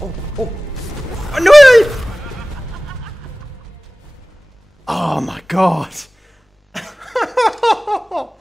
oh, oh. Oh, no! Oh my god.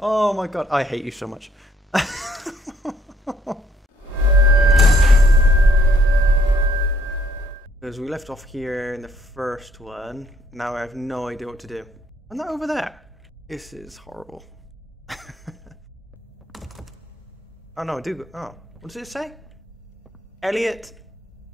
oh my god. I hate you so much. Because we left off here in the first one. Now I have no idea what to do. I'm not over there. This is horrible. oh no, I do. Oh, what does it say? Elliot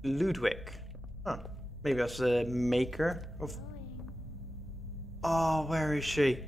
Ludwig. Oh, maybe that's a maker of. Oh, where is she?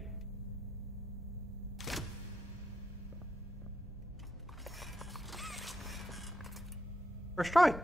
First try.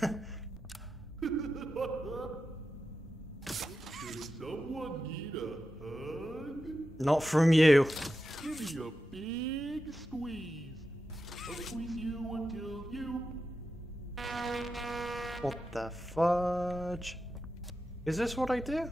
Does someone need a hug? Not from you. Give me a big the fudge? Is this what I do?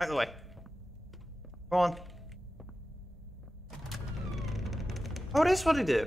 Of the way. Go on. Oh, it is what I do.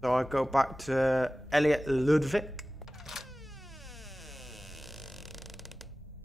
So I go back to Elliot Ludwig.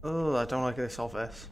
Oh, I don't like this office.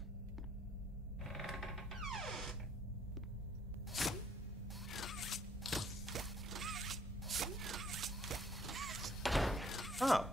Oh.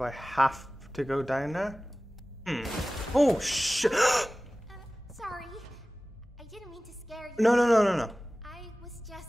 Do I have to go down there? Hmm. Oh, shit. Sorry. I didn't mean to scare you. no, no, no, no, no. I was just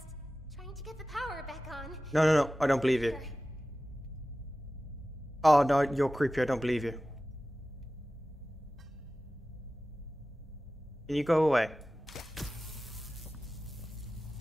trying to get the power back on. No, no, no. I don't believe you. Oh, no, you're creepy. I don't believe you. Can you go away?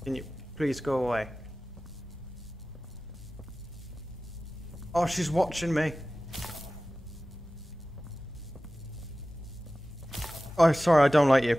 Can you please go away? Oh, she's watching me. Oh, sorry, I don't like you.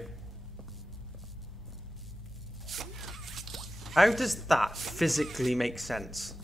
How does that physically make sense?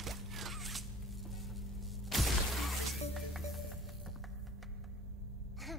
I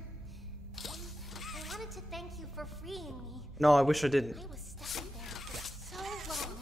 wanted to thank you for freeing me. No, I wish I didn't. I was stuck in there for so long.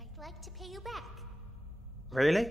I'd like to pay you back. Really?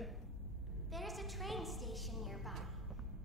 There's a train station nearby.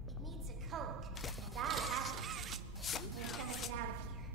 It needs a code. and I have it. We're gonna get out of here.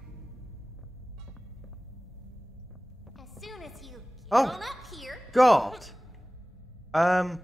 As soon as you get Oh. on up here. God. Um.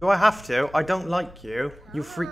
Do I have to? I don't like you. You freak.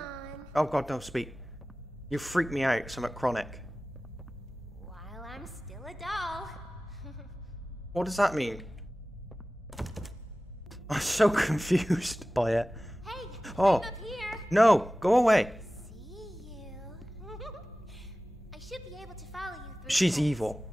Oh God, don't speak. You freak me out. Somewhat chronic. While I'm still a doll. What does that mean? I'm so confused by it. hey, Oh. I'm up here. No, go away. See you. I should be able to follow you through. She's this. evil.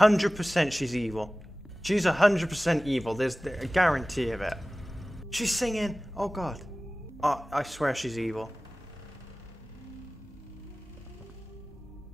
This way. Hundred percent, she's evil. She's hundred percent evil. There's a guarantee of it. She's singing. Oh God. Oh, I swear she's evil.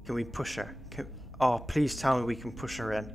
Can we push her? Can... Oh, please tell me we can push her in.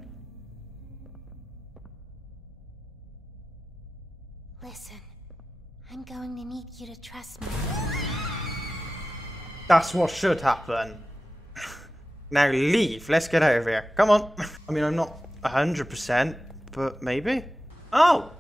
Listen, I'm going to need you to trust me. That's what should happen. now leave. Let's get out of here. Come on. I mean, I'm not 100%, but maybe. Oh!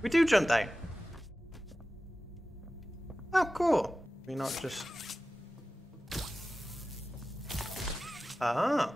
We do jump down. Oh, cool. We not just... Ah.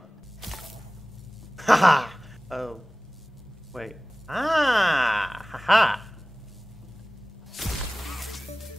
Haha. oh. Wait. Ah. Haha.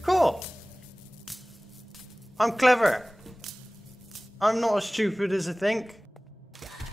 Cool. I'm clever. I'm not as stupid as I think.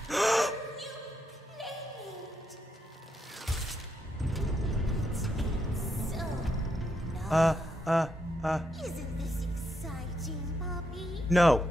Uh, uh, uh, isn't this exciting, Poppy? no.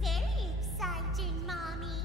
Very exciting, Mommy.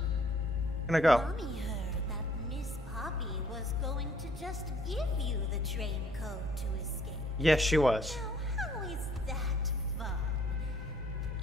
Can I go? Mommy heard that Miss Poppy was going to just give you the train code to escape. Yes, she was. Now, how is that fun?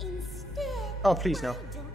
Instead, Oh, please no. why don't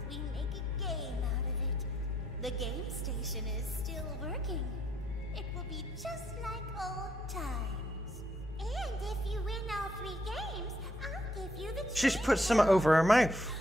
She's put some over her mouth.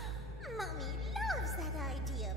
Mommy loves that idea,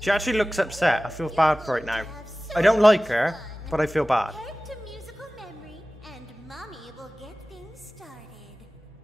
She actually looks upset. I feel bad for it now. So I don't like her, but I feel bad. Head to musical memory, and mommy will get things started.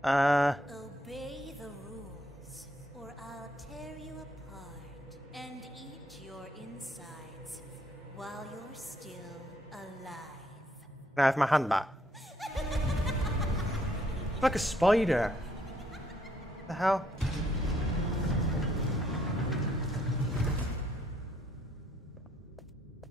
Uh, Obey the rules, or I'll tear you apart and eat your insides while you're still alive. can I have my hand back? like a spider. The hell?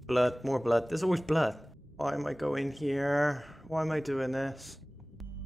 Blood, more blood. There's always blood. Why am I going here? Why am I doing this?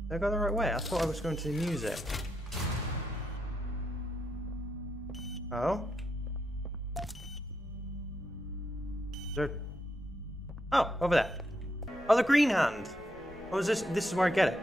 Did I go the right way? I thought I was going to the music. Oh? Is there... Oh, over there. Oh, the green hand. Oh, is this? This is where I get it.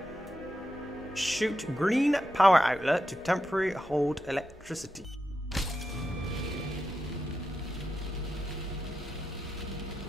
Shoot green power outlet to temporarily hold electricity.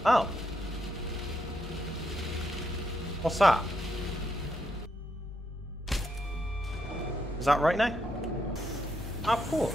Oh. What's that? Is that right now? Oh, cool.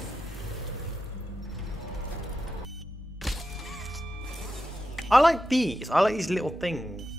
I like these. I like these little things.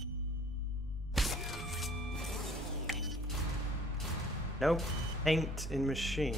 No paint in machine.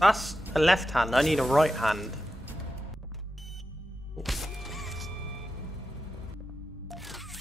That's a left hand. I need a right hand.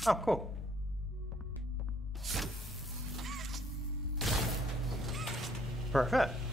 Oh, cool. Perfect.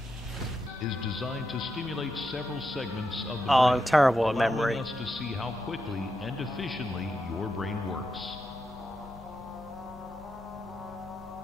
Is designed to stimulate several segments of the Oh, brain, I'm terrible at memory. us to see how quickly and efficiently your brain works.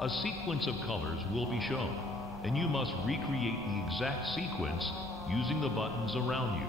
A sequence of colors will be shown, and you must recreate the exact sequence using the buttons around you.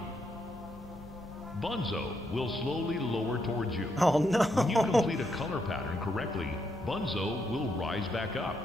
Bunzo will slowly lower towards you. Oh no. When you complete a color pattern correctly, Bunzo will rise back up.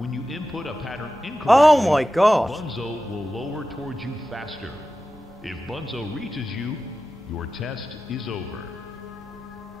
When you input a pattern incorrectly, Oh my god. Bunzo will lower towards you faster. If Bunzo reaches you, your test is over.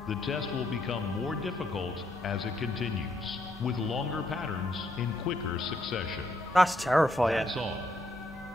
The test will become more difficult as it continues, with longer patterns in quicker succession. That's terrifying. That's all.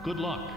Good luck.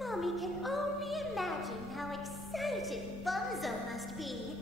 Mommy can only imagine how excited Bunzo must be.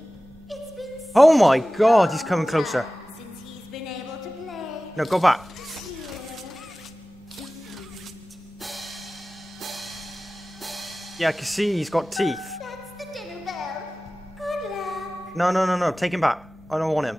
It's been so Oh my god, he's coming closer. No, go back. Yeah, I can see he's got teeth. That's the dinner bell. Good luck. No, no, no, no. Take him back. I don't want him.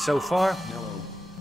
So far. Yellow.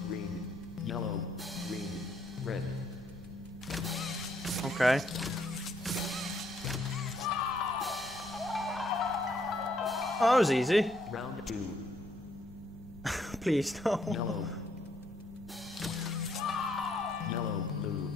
Green. Yellow. Green. Red. Okay. Oh, that was easy. Round two. Please, no. Yellow. Yellow. Blue.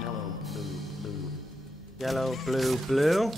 Yellow. Blue. Blue. Yellow, blue, blue.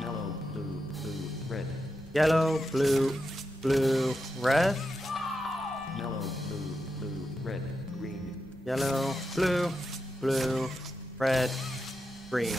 Yellow. Blue. Blue. Red. Yellow, blue, blue, red. Yellow. Blue. Blue. Red. Green. Yellow, blue, blue, red, green.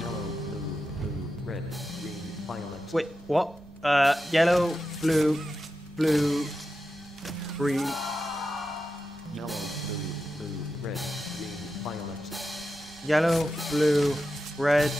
Yellow, blue, blue, red, green, violet. Wait, what? Uh, yellow, blue, blue, green. Yellow, blue, blue, red, green, violet. Yellow, blue, red.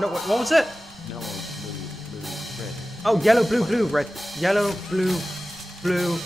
No, wait, what was it? Yellow, blue, blue, red. Oh, yellow, blue, blue, red. Yellow, blue, blue,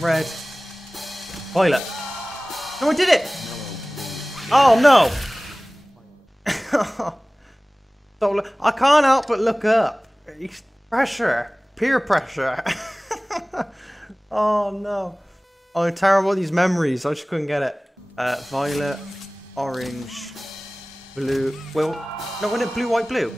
red, violet. No, I did it! Oh, no! so, look- I can't help but look up. It's pressure. Peer pressure. oh, no. Oh, terrible these memories. I just couldn't get it. Uh, violet, orange, blue. Well, no, wasn't it blue, white, blue?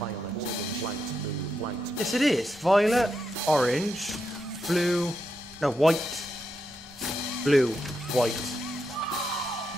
Yes, it is. Violet, orange, blue, no, white, blue, white.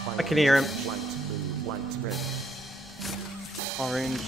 Violet, can hear him. White, blue, white, red. orange,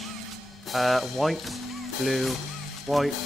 uh, white, blue, white,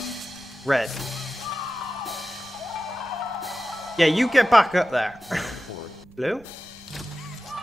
red. Yeah, you get back up there. Blue?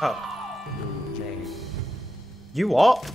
Oh. You what?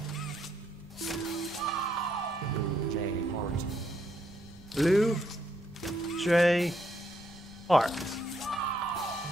Blue, J, heart.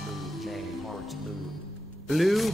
Blue J heart. Blue. Blue,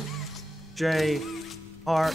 J, heart,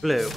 blue.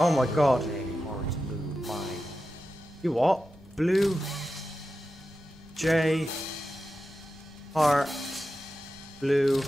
Oh my god. J heart. Blue five. You what? Blue, J, heart, blue,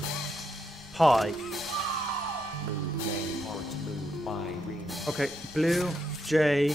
pie. Blue J heart. Blue five. Okay, blue, J,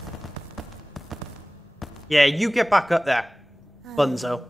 Yeah, you get back up there, Bunzo.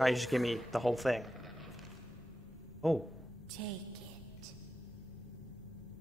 Right, just give me the whole thing. Oh, Take it.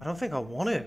I don't think I want to.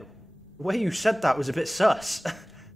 The way you said that was a bit sus.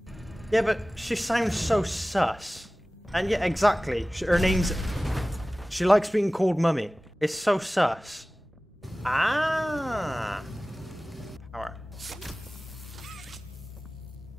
yeah, but she sounds so sus. And yeah, exactly. Her name's. She likes being called Mummy. It's so sus. Ah. Power.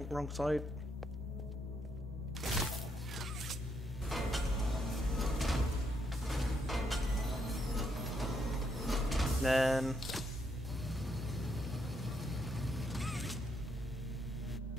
Wrong side. Then.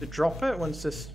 To drop it once this.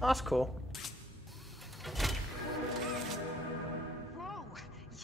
That's cool. Whoa,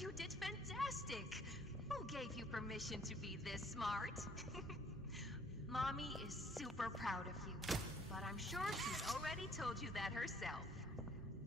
you did fantastic! Who gave you permission to be this smart? Mommy is super proud of you, but I'm sure she's already told you that herself.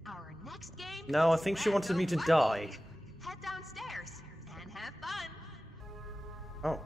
Our next game. No, I think she wanted me to die. Head downstairs have fun. Oh.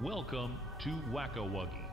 Welcome to Whack-a-Wuggy.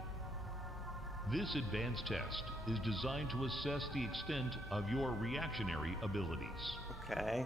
This advanced test is designed to assess the extent of your reactionary abilities. Okay.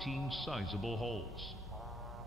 18 sizable holes.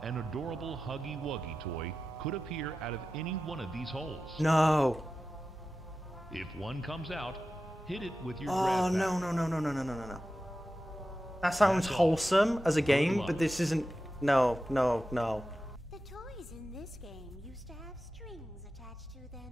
An adorable Huggy Wuggy toy could appear out of any one of these holes. No. If one comes out, hit it with your Oh grab no no no no no no no no no. That sounds That's wholesome as a game, but this isn't. No no no. The toys in this game used to have strings attached to them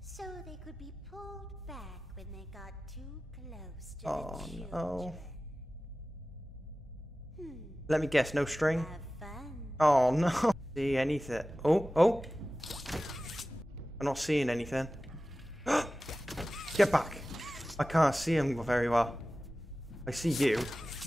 so they could be pulled back when they got too close to Oh the children. no. Hmm, Let me guess. No string. have fun. Oh no. See anything? Oh oh. I'm not seeing anything. Get back. I can't see him very well. I see you.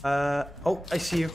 Uh oh. I see you.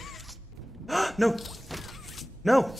no. No.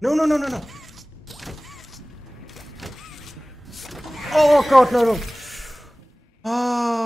No, no, no, no, no. Oh god, no, no. Ah.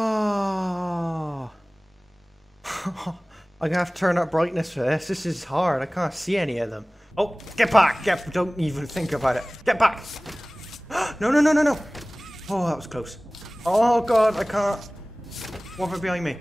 I'm gonna have to turn up brightness for this. This is hard. I can't see any of them. Oh, get back! Get, don't even think about it. Get back! No, no, no, no, no. Oh, that was close. Oh god, I can't. What about behind me?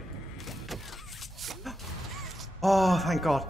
Oh, thank God.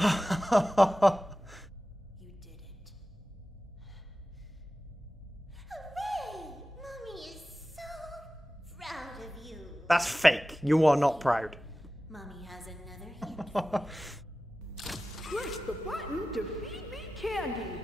You did it. Hooray! Mommy is so proud of you. That's fake. You are not proud. Mommy has another hint for Push the button to feed me candy.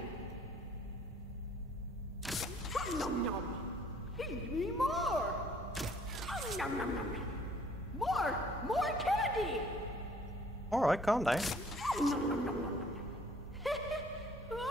Nom nom. Feed me more. Nom nom nom nom. More, more candy. Alright, calm down.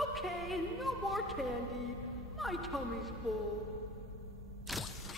Okay, no more candy. My tummy's full.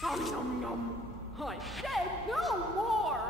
Nom nom nom. I said no more.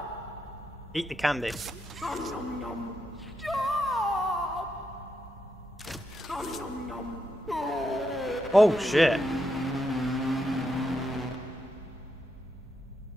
Eat the candy. Nom nom nom. Stop. Nom nom nom. Oh, shit.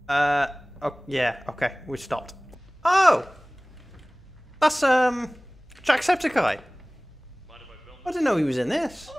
Uh, oh, yeah, okay, we stopped. Oh! That's, um, Jacksepticeye. I didn't know he was in this.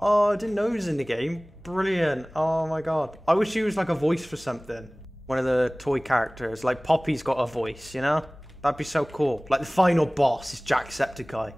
Oh, I didn't know he was in the game. Brilliant. Oh my god. I wish he was like a voice for something. One of the toy characters. Like Poppy's got a voice, you know? That'd be so cool. Like the final boss is Jacksepticeye.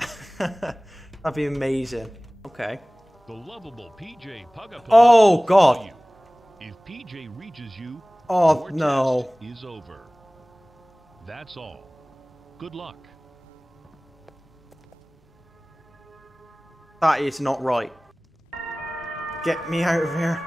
That'd be amazing. Okay. The lovable PJ Pug-a-Pillar. Oh, God. If PJ reaches you, Oh, your no. test is over. That's all. Good luck. That is not right. Get me out of here.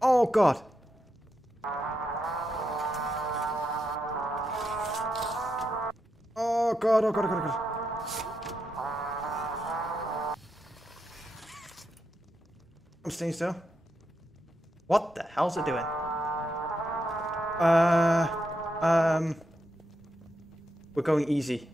Oh god. Oh god, oh god, oh god, oh god. I'm staying still. What the hell's it doing? Uh, um, we're going easy.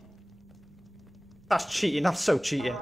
That's cheating. That's so cheating.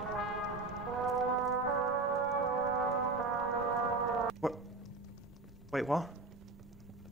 What? Wait, what?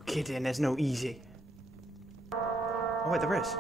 Kidding. There's no easy. Oh wait, there is.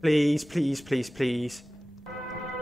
Please, please, please, please.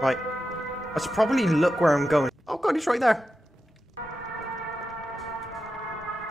Right. I should probably look where I'm going. Oh god, he's right there.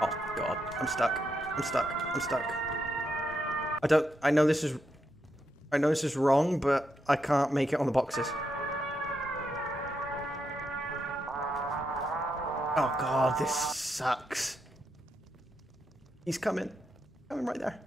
Oh god, I'm stuck. I'm stuck. I'm stuck. I don't. I know this is I know this is wrong, but I can't make it on the boxes. Oh god, this sucks. He's coming. Coming right there.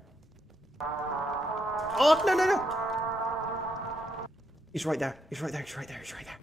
Oh, no, no, no! He's right there. He's right there. He's right there. He's right there.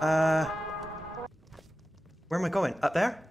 Uh, where am I going? Up there?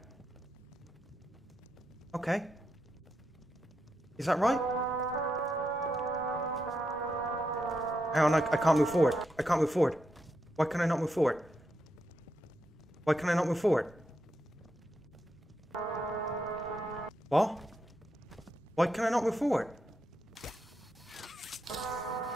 Okay. Is that right? Hang on, I, I can't move forward. I can't move forward. Why can I not move forward? Why can I not move forward? What? Why can I not move forward?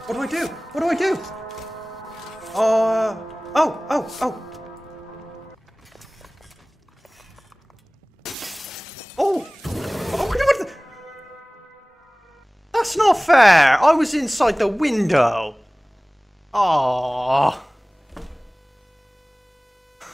What do I do? What do I do? Uh, oh, oh, oh. Oh! Oh, That's not fair! I was inside the window! Oh.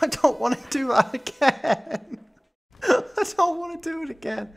I don't want to do that again! I don't want to do it again.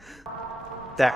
There.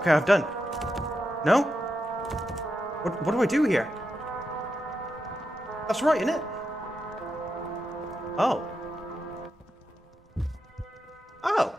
Okay, I've done. No? What, what do I do here? That's right, isn't it? Oh. Oh.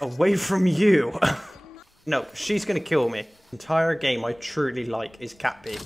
Away from you. no, she's gonna kill me. Entire game I truly like is Cat B.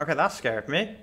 Okay, that scared me.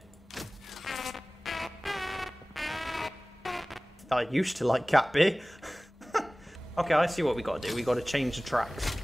I used to like Cat B. okay, I see what we gotta do. We gotta change the tracks.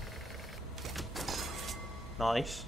Nice.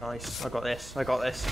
Nice. I got this. I got this.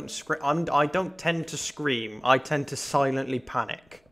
Don't scream. I'm, don't tend to scream. I tend to silently panic.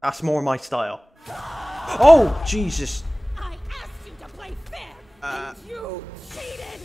That's more my style. Oh, Jesus. I asked you to play fair, Uh, and you cheated!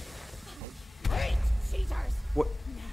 I hate cheaters! What? Now,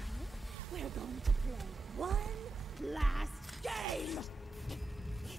we're going to play one last game!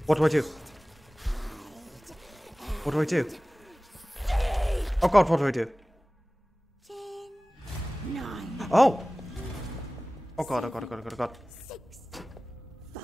What do I do? What do I do? Oh god, what do I do? Nine, Oh! Oh god, oh god, oh god, oh god, oh god. Six, five,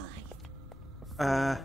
Uh,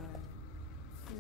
three,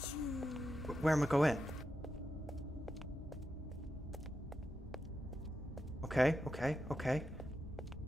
two, where am I going? Okay, okay, okay.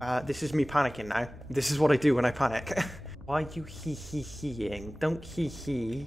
Uh, this is me panicking now. This is what I do when I panic. Why you hee hee heeing? Don't hee hee.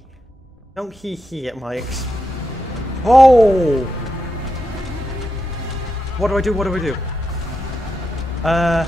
Don't hee hee at my ex- Oh! What do I do? What do I do? Uh,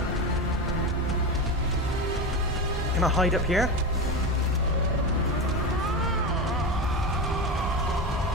can I hide up here?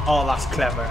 Oh, that's clever.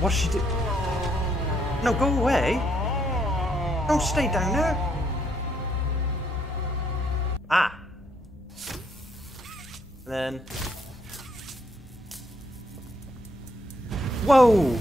What's she do? No, go away. Don't stay down there. Ah. Then. Whoa!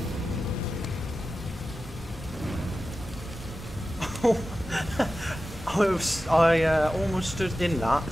I was, I uh, almost stood in that.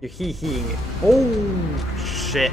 You're hee heeing it. Oh shit!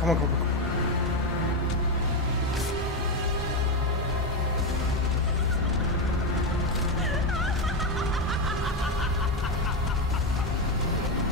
Come on, come on, come on.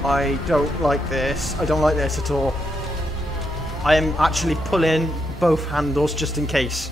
I don't like this. I don't like this at all. I am actually pulling both handles just in case.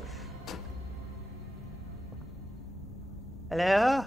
Hello?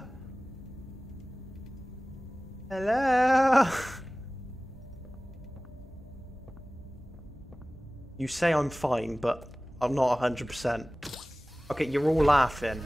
Hello? You say I'm fine, but I'm not 100%. Okay, you're all laughing.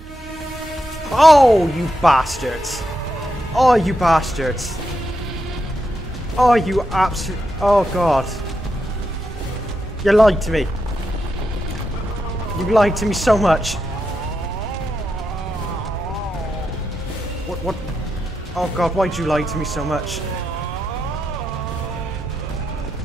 Oh, you bastards! Oh, you bastards! Oh, you absolute... Oh, God. You lied to me. You lied to me so much. What, what? Oh, God, why'd you lie to me so much?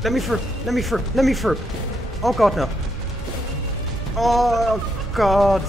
Let me through. Let me through. Let me through. Oh, God, no. Oh, God.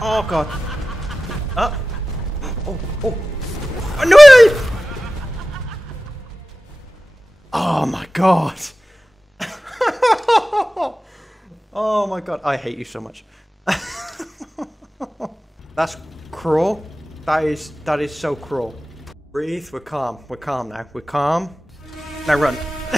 Oh, God. Uh. Oh, oh. Oh, no! Oh, my God. oh, my God. I hate you so much. That's cruel. That is, that is so cruel. Breathe. We're calm. We're calm now. We're calm. Now run.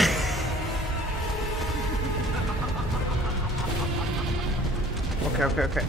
okay, okay, okay.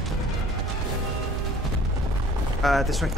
Uh, this way.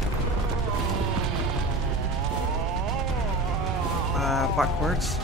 Backwards.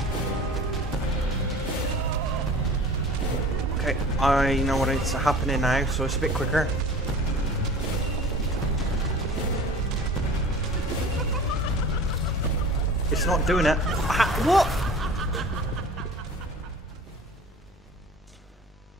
Okay, I know what is happening now, so it's a bit quicker. It's not doing it. What?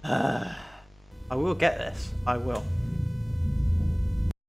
Uh, I will get this. I will.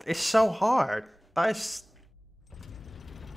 It's so hard. That is.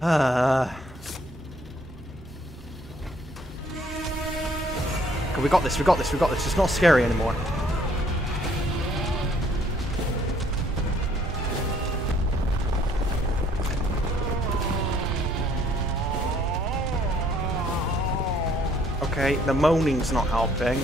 Uh. Okay, we got this. We got this. We got this. It's not scary anymore. Okay, the moaning's not helping.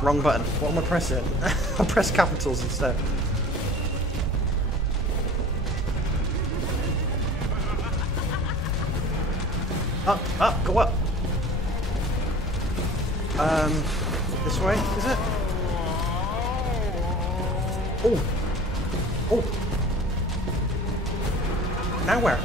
Wrong button. What am I pressing? I press capitals instead. Um, this way, is it? Oh. Oh. Now where?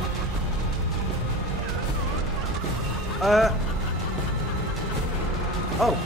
Uh. Oh.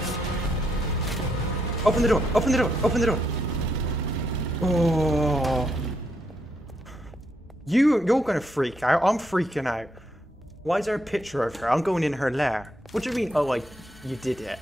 Open the door. Open the door. Open the door. Oh. You, you're gonna freak out. I'm freaking out. Why is there a picture of her? I'm going in her lair. What do you mean? Oh, I, you did it.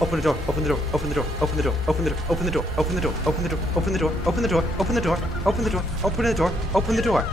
Open the door. Open the door. Open the door. Open the door. Open the door. Open the door. Open the door. Open the door. Open the door. Open the door. Open the door. Open the door. Open the door. Open the door.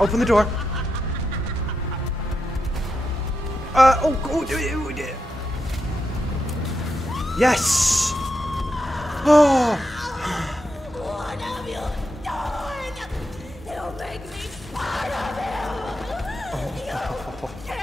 Open the door. Uh, oh, oh, oh, oh, Yes! Oh! What have you done? You make me part of you. You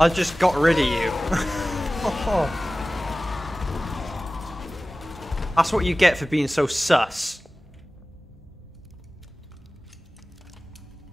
I just got rid of you. That's what you get for being so sus.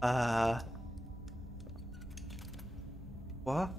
Uh. What?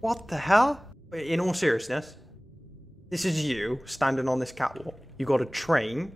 What the hell? In all seriousness, this is you standing on this catwalk. You've got a train,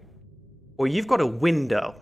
or you've got a window.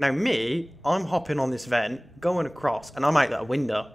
Now me, I'm hopping on this vent, going across, and I'm out that window.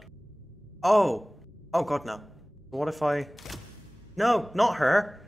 Oh, oh god no. What if I? No, not her.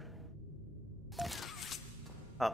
Oh,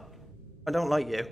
I don't like you.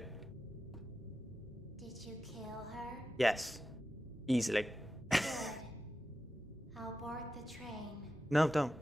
Did you kill her? Yes, easily. Good. I'll board the train. No, don't.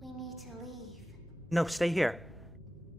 We need to leave. No, stay here.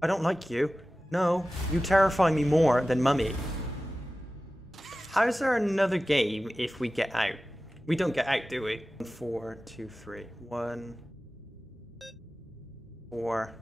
I don't like you. No, you terrify me more than Mummy. How is there another game if we get out? We don't get out, do we? Four, two, three. One, four,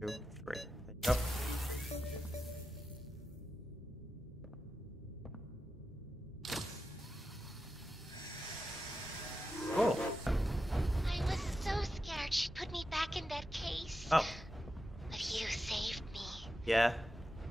two, three. There you go. Oh, I was so scared she'd put me back in that case. oh, But you saved me. yeah.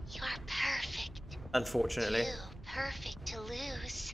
You are perfect. Unfortunately. Too perfect to lose.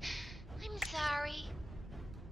I'm sorry.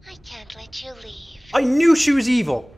I can't let you leave. I knew she was evil.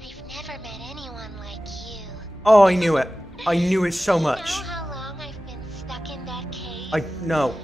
I've never met anyone like you. Oh, I knew it. I knew it so you much. know how long I've been stuck in that cave? I know.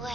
Well,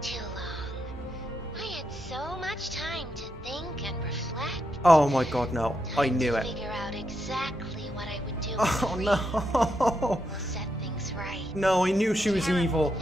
too long. I had so much time to think and reflect. Oh my god, no. I knew it. Figure out exactly what I would do. Oh no. We'll set things right. No, I knew she was evil.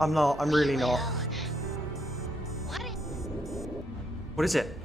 I'm not. I'm really not. What? Is it?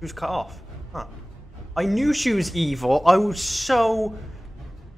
Was cut off. Huh. I knew she was evil. I was so.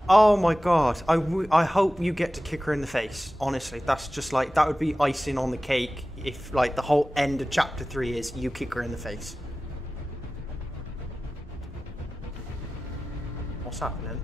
Oh my god. I, I hope you get to kick her in the face. Honestly, that's just like. That would be icing on the cake if, like, the whole end of chapter 3 is you kick her in the face. What's happening?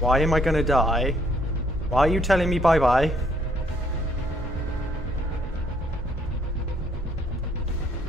Why am I gonna die? Why are you telling me bye bye?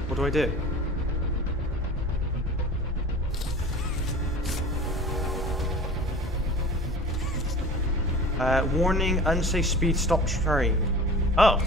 What do I do? Uh, warning, unsafe speed, stop train. Oh.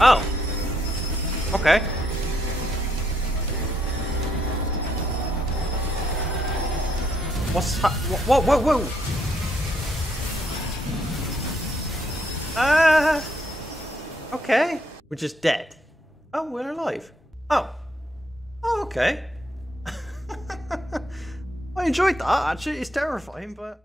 Oh. Okay. What's ha- whoa, whoa, whoa, whoa! Uh, okay. We're just dead. Oh, we're alive. Oh. Oh, okay. I enjoyed that, actually. It's terrifying, but...